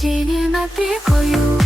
Тіні над рікою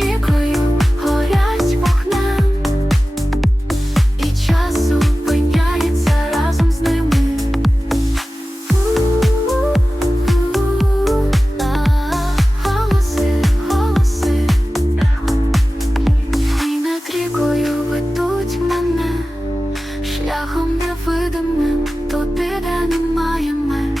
вже немає меж,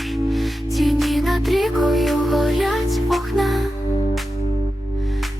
тіні над рікою горять вогна,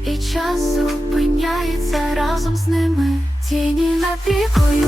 і час зупиняється разом з ними, тіні над рікою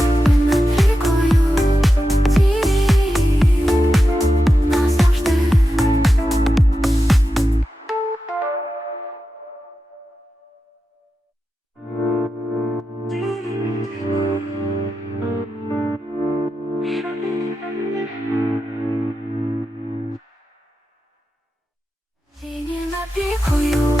Сині напікую,